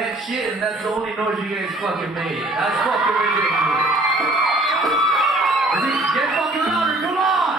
that shit, and that's the only noise you guys fucking made. That's fucking ridiculous. Get fucking louder, come on!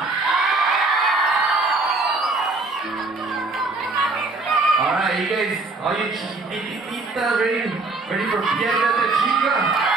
Alright, you guys, all you chiquititas ready? Ready for Piedra Chica?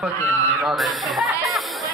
fucking,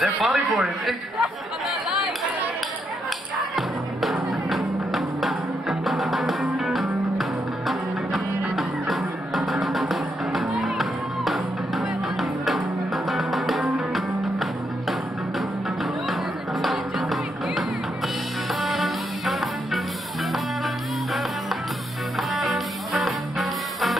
They're funny you.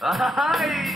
¡Ay!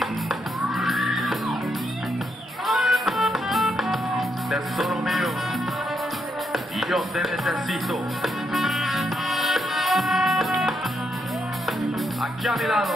Tesoro mío, y yo te necesito. Aquí a mi lado,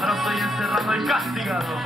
ahora estoy encerrado y castigado.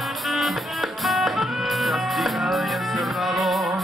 Castigado y encerrado.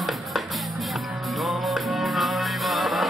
Como un animal.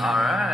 All right.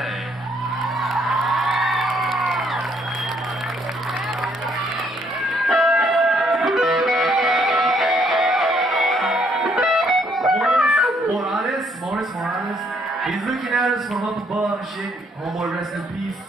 Caras, Rolando Borges, Romor Rest in Peace.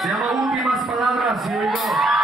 São as últimas palavras, Diego.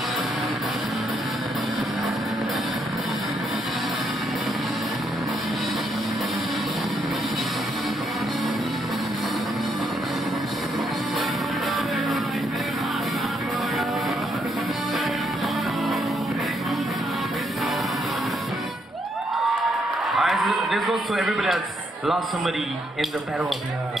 lost somebody in the battle of love.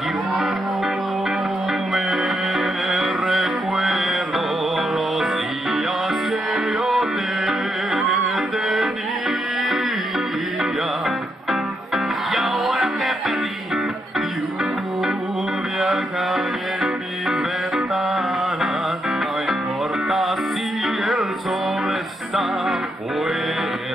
Uh, you.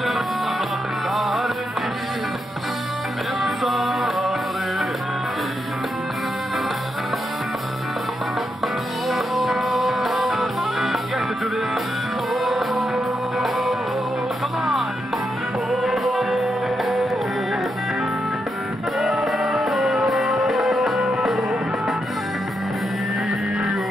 you.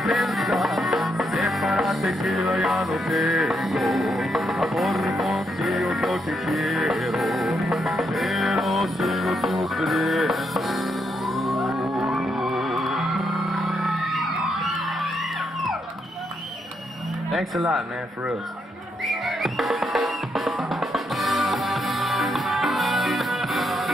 sigo Thanks a lot, man, for real.